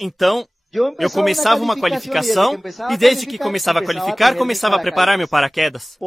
Então, eu começava uma qualificação e desde que começava a qualificar, começava a preparar meu paraquedas.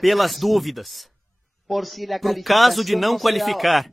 Pelas dúvidas. Para o caso de não qualificar.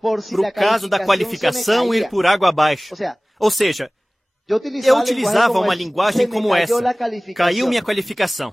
Para o caso da qualificação ir por água abaixo. Ou seja, eu utilizava uma linguagem como essa. Caiu minha qualificação.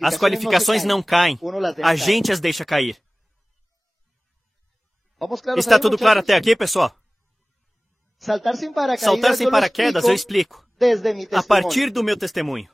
As qualificações não caem. A gente as deixa cair. Está tudo claro até aqui, pessoal? Saltar sem paraquedas, eu explico. A partir do meu testemunho.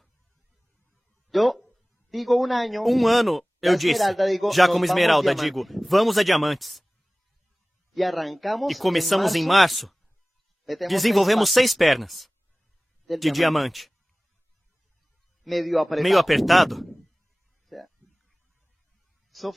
Um ano, eu disse, já como esmeralda, digo, vamos a diamantes. E começamos em março Desenvolvemos seis pernas de diamante. Meio apertado.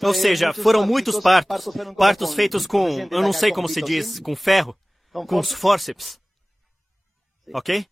Ou seja, foram muitos partos. Partos feitos com, eu não sei como se diz, com ferro, com os forceps. Ok?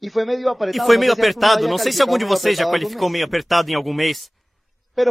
E foi meio apertado. Não sei se algum de vocês já qualificou meio apertado em algum mês.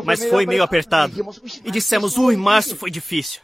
Mas foi meio apertado. E dissemos, ui, março foi difícil.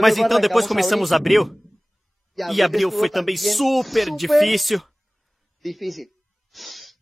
Mas então depois começamos abril. E abril foi também super difícil.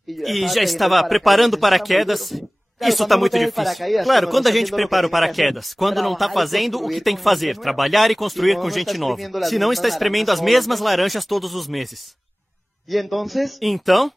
E já estava preparando paraquedas. Isso está muito difícil. Claro, quando a gente prepara o paraquedas, quando não está fazendo o que tem que fazer, trabalhar e construir com gente nova. Se não está espremendo as mesmas laranjas todos os meses. Então,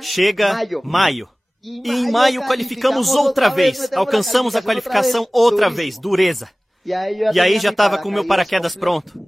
chega maio. E em maio qualificamos outra vez. Alcançamos a qualificação outra vez, dureza. E aí já estava com o meu paraquedas pronto.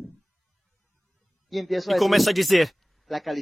E começo a dizer: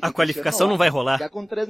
a qualificação não vai rolar.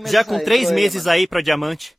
Já com três meses aí para diamante,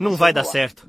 não vai dar certo.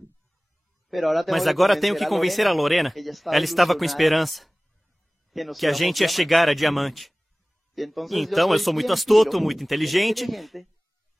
Mas agora tenho que convencer a Lorena. Ela estava com esperança que a gente ia chegar a diamante. Então eu sou muito astuto, muito inteligente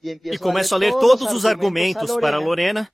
e começo a ler todos os argumentos para a Lorena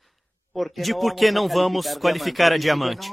de por que não vamos qualificar a diamante.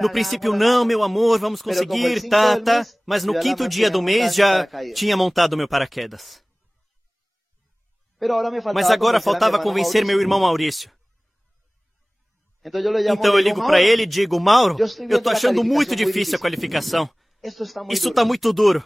No princípio, não, meu amor, vamos conseguir, tá, tá. Mas no quinto dia do mês já tinha montado meu paraquedas. Mas agora faltava convencer meu irmão Maurício. Então eu ligo para ele e digo, Mauro, eu estou achando muito difícil a qualificação. Isso está muito duro.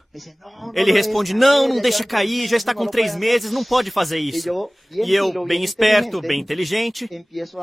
Ele responde: Não, não deixa cair, já está com três meses, não pode fazer isso. E eu, bem esperto, bem inteligente,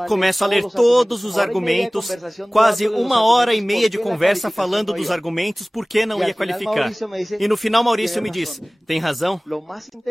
começo a ler todos os argumentos, quase uma hora e meia de conversa falando dos argumentos por que não ia qualificar. E no final, Maurício me diz: Tem razão,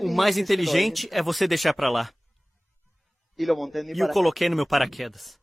o mais inteligente é você deixar para lá. E o coloquei no meu paraquedas.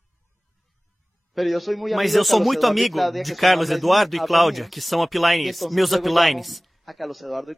Mas eu sou muito amigo de Carlos Eduardo e Cláudia, que são uplines, meus uplines.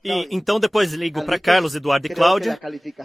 E então depois ligo para Carlos, Eduardo e Cláudia.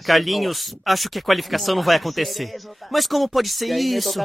Carlinhos, acho que a qualificação não vai acontecer. Mas como pode ser isso?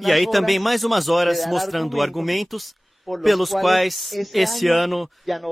E aí também mais umas horas mostrando argumentos pelos quais esse ano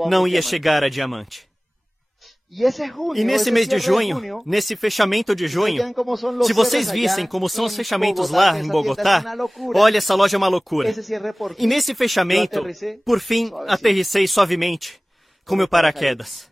não ia chegar a diamante. E nesse mês de junho, nesse fechamento de junho, se vocês vissem como são os fechamentos lá em Bogotá, olha, essa loja é uma loucura. E nesse fechamento, por fim, aterrissei suavemente com meu paraquedas.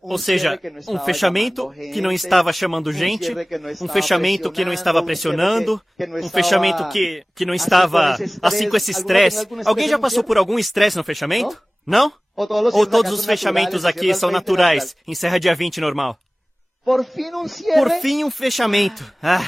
Ou seja, um fechamento que não estava chamando gente, um fechamento que não estava pressionando, um fechamento que, que não estava assim com esse estresse. Alguém já passou por algum estresse no fechamento? Não? Ou todos, os fechamentos aqui são naturais, encerra dia 20 normal? Por fim, um fechamento. Ah.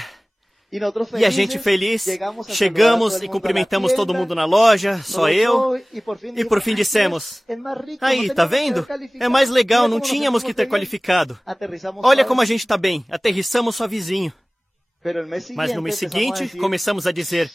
E a gente feliz, chegamos e cumprimentamos todo mundo na loja, só eu, e por fim dissemos: Aí, tá vendo? É mais legal, não tínhamos que ter qualificado. Olha como a gente está bem, aterrissamos só vizinho. Mas no mês seguinte, começamos a dizer: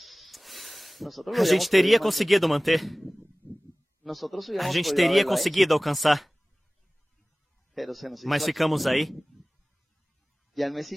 A gente teria conseguido manter a gente teria conseguido alcançar. Mas ficamos aí.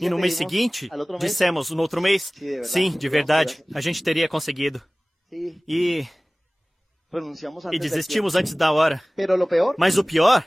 E no mês seguinte, dissemos, no outro mês, sim, de verdade, a gente teria conseguido. E. E desistimos antes da hora. Mas o pior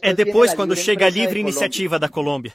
é depois quando chega a livre iniciativa da Colômbia.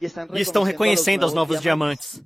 E estão reconhecendo os novos diamantes.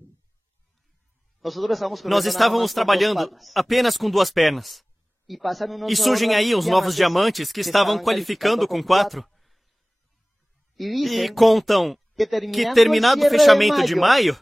Nós estávamos trabalhando apenas com duas pernas. E surgem aí os novos diamantes que estavam qualificando com quatro. E contam que terminado o fechamento de maio,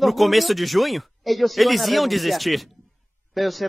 no começo de junho, eles iam desistir.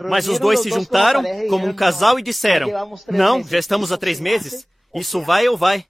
Mas os dois se juntaram como um casal e disseram: Não, já estamos há três meses. Isso vai ou vai?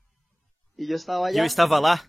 E eu estava lá,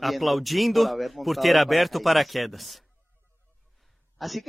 aplaudindo por ter aberto paraquedas.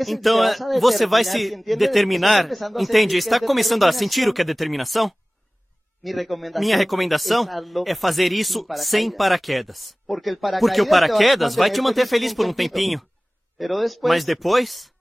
Então, é, você vai se determinar, entende? Está começando a sentir o que é determinação? Minha recomendação é fazer isso sem paraquedas. Porque o paraquedas vai te manter feliz por um tempinho. Mas depois.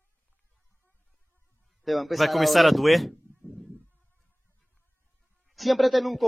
Vai começar a doer.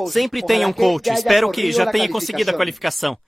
Sempre tenha um coach. Espero que já tenha conseguido a qualificação.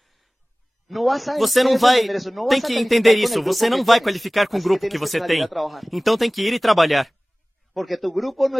Você não vai. Tem que entender isso. Você não vai qualificar com o grupo que você tem. Então tem que ir e trabalhar.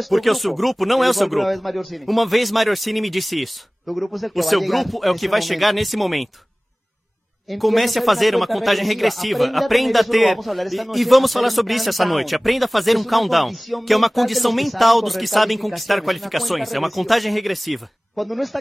Porque o seu grupo não é o seu grupo. Uma vez Mario Orsini me disse isso. O seu grupo é o que vai chegar nesse momento. Comece a fazer uma contagem regressiva. Aprenda a ter. E vamos falar sobre isso essa noite. Aprenda a fazer um countdown, que é uma condição mental dos que sabem conquistar qualificações. É uma contagem regressiva.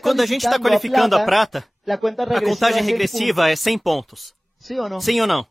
Quando a gente está qualificando a prata, a contagem regressiva é 100 pontos. Sim ou não?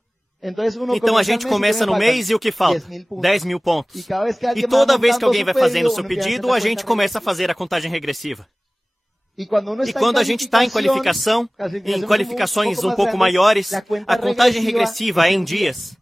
Então a gente começa no mês e o que falta? 10 mil pontos. E toda vez que alguém vai fazendo o seu pedido, a gente começa a fazer a contagem regressiva. E quando a gente está em qualificação, em qualificações um pouco maiores, a contagem regressiva é em dias.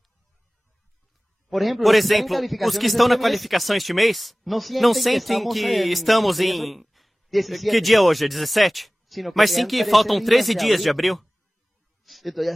Por exemplo, os que estão na qualificação este mês não sentem que estamos em que dia hoje? É 17? Mas sim que faltam 13 dias de abril.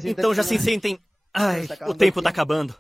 Então já se sentem. Ai, o tempo está acabando.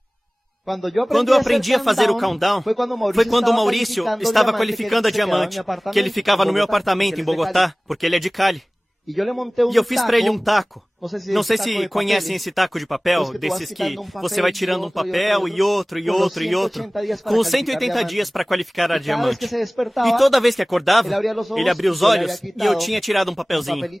Quando eu aprendi a fazer o countdown, foi quando o Maurício estava qualificando a diamante, que ele ficava no meu apartamento em Bogotá, porque ele é de Cali. E eu fiz para ele um taco. Não sei se conhecem esse taco de papel, desses que você vai tirando um papel e outro e outro e outro, com 180 dias para qualificar a diamante. E toda vez que acordava, ele abria os olhos e eu tinha tirado um papelzinho.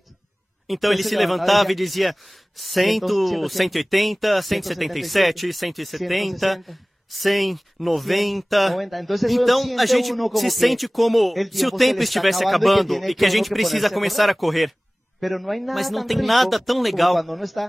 Então ele se levantava e dizia 100, 180, 177, 170, 100, 90. Então a gente se sente como se o tempo estivesse acabando e que a gente precisa começar a correr. Mas não tem nada tão legal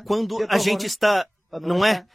quando a gente está, não é?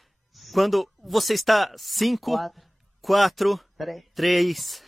Quando você está 5, 4, 3,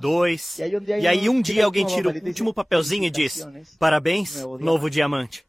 2, e aí um dia alguém tira o último papelzinho e diz: Parabéns, novo diamante.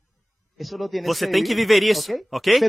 Você tem que viver isso, ok?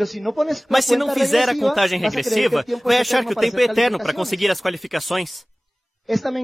Mas se não fizer a contagem regressiva, vai achar que o tempo é eterno para conseguir as qualificações.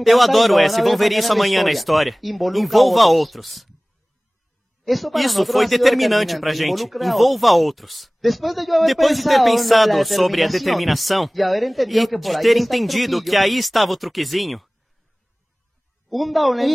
Eu adoro essa e vão ver isso amanhã na história. Envolva outros. Isso foi determinante para a gente. Envolva outros. Depois de ter pensado sobre a determinação e de ter entendido que aí estava o truquezinho, um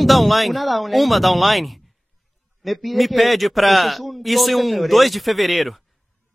downline, uma downline, me pede para. Isso em um 2 de fevereiro.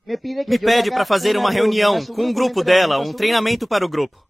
Me pede para fazer uma reunião com um grupo dela, um treinamento para o grupo.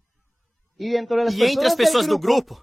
E entre as pessoas do grupo,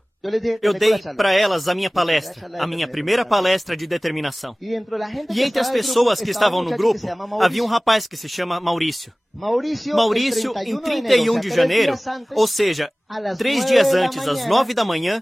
eu dei para elas a minha palestra, a minha primeira palestra de determinação. E entre as pessoas que estavam no grupo, havia um rapaz que se chama Maurício. Maurício, em 31 de janeiro, ou seja, três dias antes, às nove da manhã,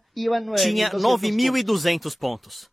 tinha 9.200 pontos.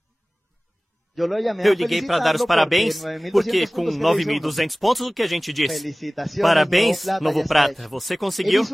Eu liguei para dar os parabéns, porque com 9.200 pontos, o que a gente disse? Parabéns, Novo Prata, você conseguiu.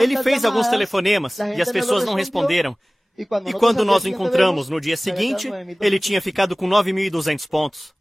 Ele fez alguns telefonemas e as pessoas não responderam. E quando nós o encontramos no dia seguinte, ele tinha ficado com 9.200 pontos.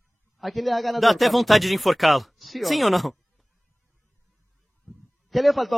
Dá até vontade de enforcá-lo. Sim ou não?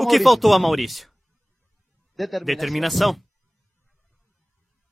O que faltou a Maurício? Determinação.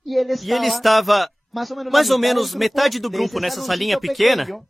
E ele estava mais ou menos metade do grupo nessa salinha pequena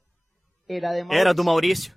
era do Maurício.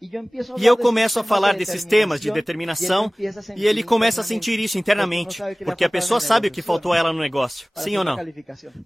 E eu começo a falar desses temas de determinação e ele começa a sentir isso internamente, porque a pessoa sabe o que faltou a ela no negócio, sim ou não?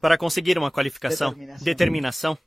Para conseguir uma qualificação, determinação.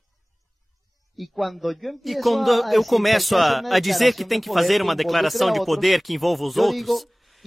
E quando eu começo a, a dizer que tem que fazer uma declaração de poder que envolva os outros,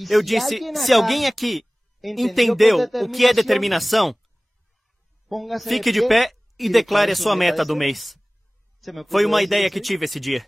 eu disse: se alguém aqui entendeu o que é determinação, fique de pé e declare a sua meta do mês. Foi uma ideia que tive esse dia.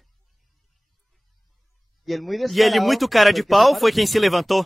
E ele, muito cara de pau, foi quem se levantou.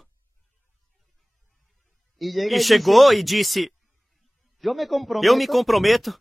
E chegou e disse: Eu me comprometo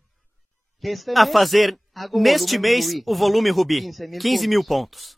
a fazer neste mês o volume Rubi, 15 mil pontos.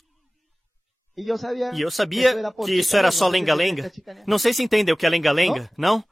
E eu sabia que isso era só lenga-lenga. Não sei se entendem o que é lenga-lenga, não?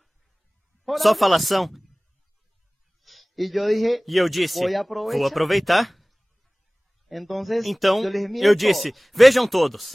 Só falação. E eu disse: Vou aproveitar então, eu disse: vejam todos,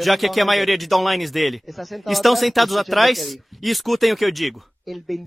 já que aqui a maioria de downlines dele estão sentados atrás e escutem o que eu digo.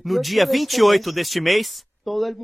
No dia 28 deste mês,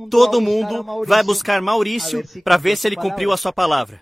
todo mundo vai buscar Maurício para ver se ele cumpriu a sua palavra,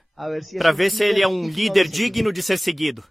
para ver se ele é um líder digno de ser seguido.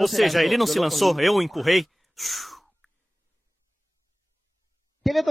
Ou seja, ele não se lançou, eu o empurrei.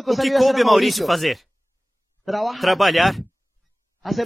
O que coube a Maurício fazer? Trabalhar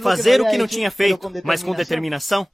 Fazer o que não tinha feito, mas com determinação.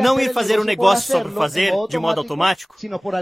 Não ir fazer o negócio só por fazer, de modo automático,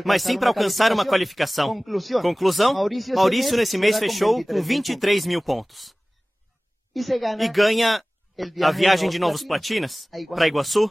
mas sim para alcançar uma qualificação. Conclusão: Maurício nesse mês fechou com 23 mil pontos. E ganha a viagem de Novos Platinas para Iguaçu.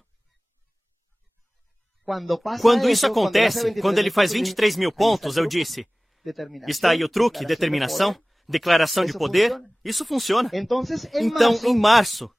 Quando isso acontece, quando ele faz 23 mil pontos, eu disse: está aí o truque, determinação, declaração de poder, isso funciona. Então, em março,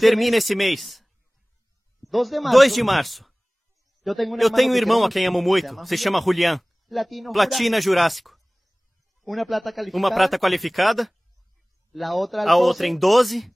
Termina esse mês. 2 de março. Eu tenho um irmão a quem amo muito. Se chama Julián. Platina Jurássico. Uma prata qualificada. A outra em 12.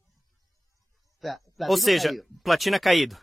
Ou seja, platina caído.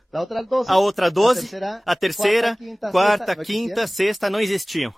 A outra 12. A terceira, quarta, quinta, sexta não existiam.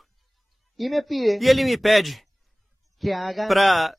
E ele me pede para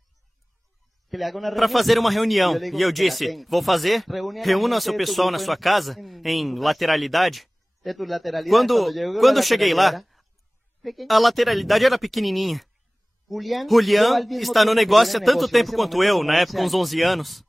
para fazer uma reunião. E eu disse: Vou fazer. Reúna seu pessoal na sua casa, em lateralidade. Quando, quando cheguei lá, a lateralidade era pequenininha. Julián está no negócio há tanto tempo quanto eu, na época, uns 11 anos.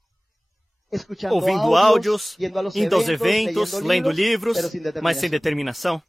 Ouvindo áudios, indo aos eventos, lendo livros, mas sem determinação.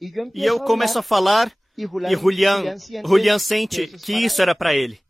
E eu começo a falar, e Julián, Julián sente que isso era para ele.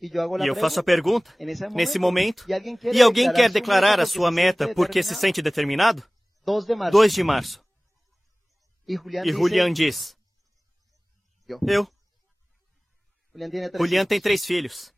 E eu faço a pergunta, nesse momento, e alguém quer declarar a sua meta porque se sente determinado? 2 de março. E Julian diz: Eu. Julian tem três filhos.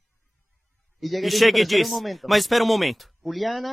E chega e diz: Mas espera um momento.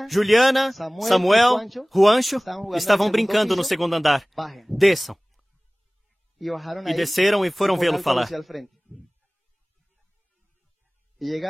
Juliana, Samuel, Juancho estavam brincando no segundo andar. Desçam. E desceram e foram vê-lo falar.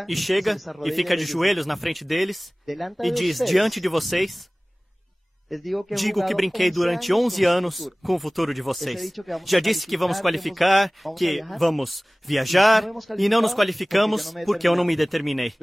E chega e fica de joelhos na frente deles e diz: Diante de vocês, Digo que brinquei durante 11 anos com o futuro de vocês. Já disse que vamos qualificar, que vamos viajar e não nos qualificamos porque eu não me determinei.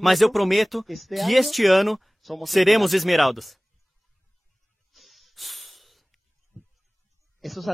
Mas eu prometo que este ano seremos esmeraldas.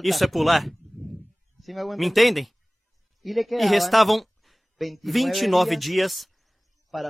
Isso é pular. Me entendem? E restavam 29 dias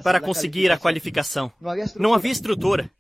para conseguir a qualificação. Não havia estrutura.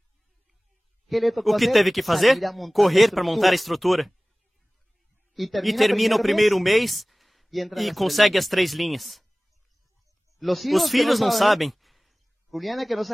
O que teve que fazer? Correr para montar a estrutura. E termina o primeiro mês e consegue as três linhas. Os filhos não sabem.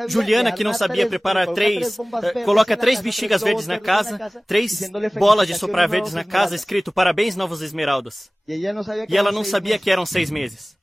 Juliana, que não sabia preparar três, eh, coloca três bexigas verdes na casa, três bolas de soprar verdes na casa, escrito Parabéns, Novos Esmeraldas. E ela não sabia que eram seis meses.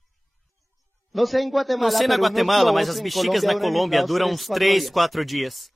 Não sei na Guatemala, mas as bexigas na Colômbia duram uns três, quatro dias.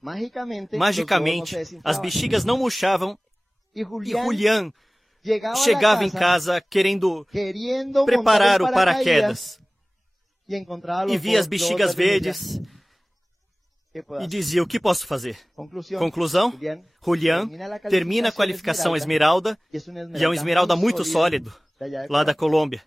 Magicamente, as bexigas não murchavam e Julián chegava em casa querendo preparar o paraquedas. e via as bexigas verdes e dizia: O que posso fazer? Conclusão: Julián termina a qualificação Esmeralda e é um Esmeralda muito sólido, lá da Colômbia.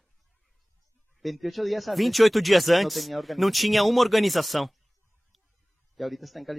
28 dias antes, não tinha uma organização.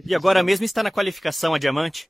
E agora mesmo está na qualificação a diamante.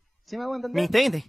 Me entendem?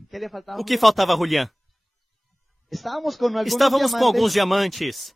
O que faltava a Julián? Estávamos com alguns diamantes.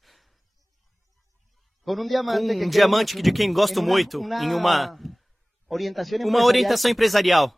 Um diamante de quem gosto muito, em uma, uma orientação empresarial.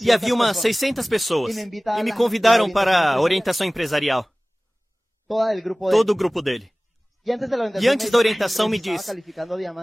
E havia umas 600 pessoas. E me convidaram para a orientação empresarial. Todo o grupo dele. E antes da orientação me disse: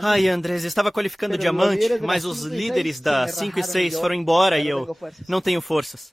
Ai, Andrés, estava qualificando diamante, mas os líderes da 5 e 6 foram embora e eu não tenho forças.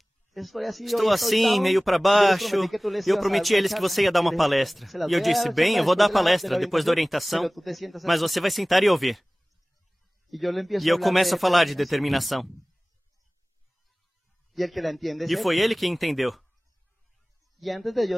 Estou assim, meio para baixo. Eu prometi a eles que você ia dar uma palestra. E eu disse: Bem, eu vou dar a palestra depois da orientação, mas você vai sentar e ouvir. E eu começo a falar de determinação. E foi ele que entendeu.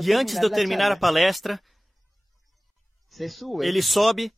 E antes de eu terminar a palestra, ele sobe,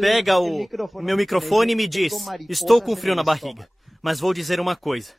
pega o meu microfone e me diz: Estou com frio na barriga, mas vou dizer uma coisa.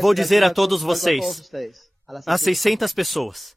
Vou dizer a todos vocês, a 600 pessoas.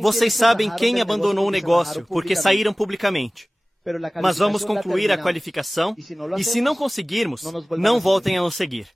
Vocês sabem quem abandonou o negócio porque saíram publicamente. Mas vamos concluir a qualificação e, se não conseguirmos, não voltem a nos seguir.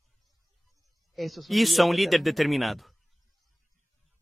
Isso é um líder determinado.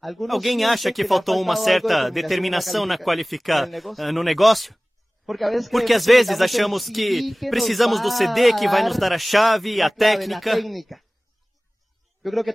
Alguém acha que faltou uma certa determinação na qualificar eh, no negócio? Porque às vezes achamos que precisamos do CD que vai nos dar a chave, a técnica.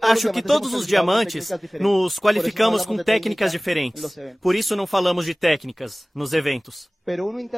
Acho que todos os diamantes nos qualificamos com técnicas diferentes. Por isso não falamos de técnicas nos eventos.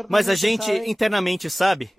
Mas a gente internamente sabe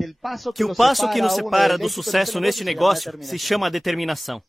que o passo que nos separa do sucesso neste negócio se chama determinação.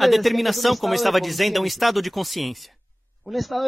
A determinação, como eu estava dizendo, é um estado de consciência.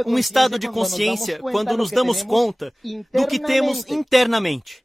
Um estado de consciência quando nos damos conta do que temos internamente.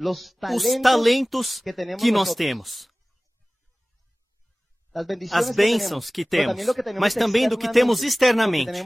Os talentos que nós temos. As bênçãos que temos, mas também do que temos externamente.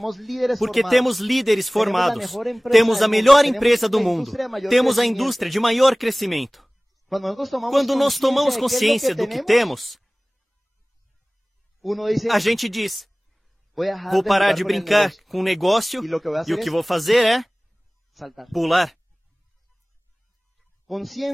Porque temos líderes formados, temos a melhor empresa do mundo, temos a indústria de maior crescimento. Quando nós tomamos consciência do que temos, a gente diz: vou parar de brincar com o negócio e o que vou fazer é pular.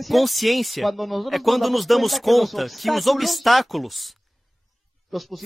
Consciência é quando nos damos conta que os obstáculos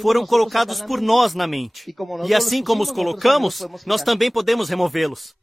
foram colocados por nós na mente. E assim como os colocamos, nós também podemos removê-los.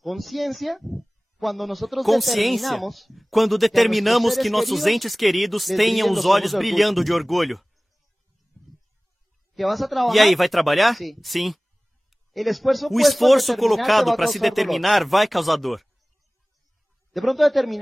Consciência, quando determinamos que nossos entes queridos tenham os olhos brilhando de orgulho. E aí, vai trabalhar? Sim. O esforço colocado para se determinar vai causar dor.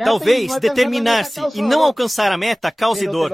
Talvez determinar-se e não alcançar a meta cause dor,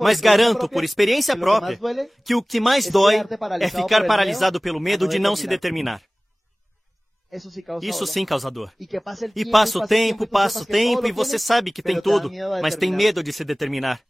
mas garanto por experiência própria que o que mais dói é ficar paralisado pelo medo de não se determinar. Isso sim causa dor. E passa o tempo, passa o tempo e você sabe que tem tudo, mas tem medo de se determinar.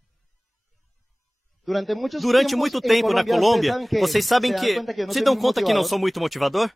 Durante muito tempo na Colômbia, vocês sabem que. Se dão conta que não sou muito motivador?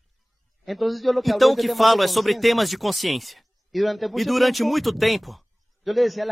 Então o que falo é sobre temas de consciência. E durante muito tempo,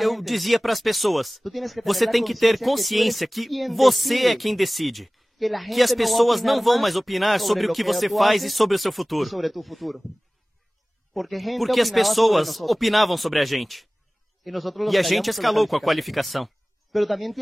eu dizia para as pessoas: você tem que ter consciência que você é quem decide. Que as pessoas não vão mais opinar sobre o que você faz e sobre o seu futuro. Porque as pessoas opinavam sobre a gente. E a gente escalou com a qualificação.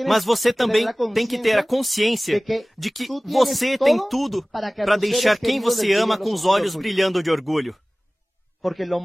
Mas você também tem que ter a consciência de que você tem tudo para deixar quem você ama com os olhos brilhando de orgulho.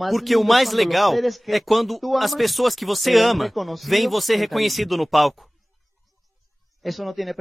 Porque o mais legal é quando as pessoas que você ama veem você reconhecido no palco.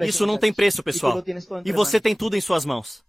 Isso não tem preço, pessoal. E você tem tudo em suas mãos.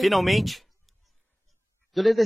Finalmente,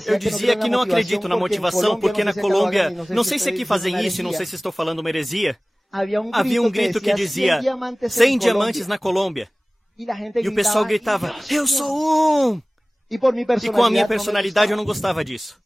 eu dizia que não acredito na motivação porque na Colômbia, não sei se aqui fazem isso não sei se estou falando uma heresia, havia um grito que dizia 100 diamantes na Colômbia. E o pessoal gritava, eu sou um! E com a minha personalidade eu não gostava disso.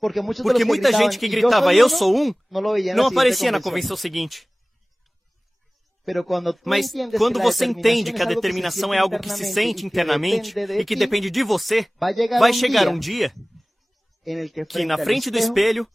Porque muita gente que gritava eu sou um não aparecia na convenção seguinte. Mas quando você entende que a determinação é algo que se sente internamente e que depende de você, vai chegar um dia que na frente do espelho,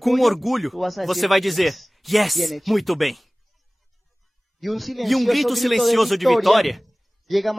com orgulho, você vai dizer: Yes, muito bem. E um grito silencioso de vitória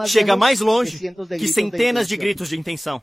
chega mais longe que centenas de gritos de intenção.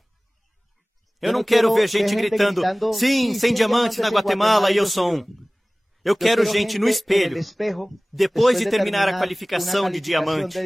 Eu não quero ver gente gritando, sim, sem diamantes na Guatemala e eu sou um. Eu quero gente no espelho, depois de terminar a qualificação de diamante.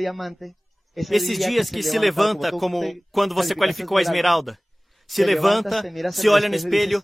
Esses dias que se levanta como quando você qualificou a esmeralda. Se levanta, se olha no espelho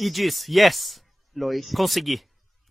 e diz, yes, consegui.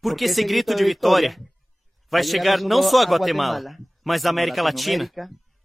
Porque esse grito de vitória vai chegar não só a Guatemala, mas a América Latina,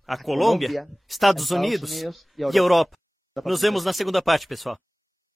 a Colômbia, Estados Unidos e Europa. Nos vemos na segunda parte, pessoal.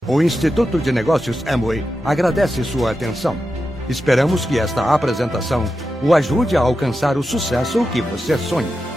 O Instituto de Negócios Amway agradece sua atenção. Esperamos que esta apresentação o ajude a alcançar o sucesso que você sonha.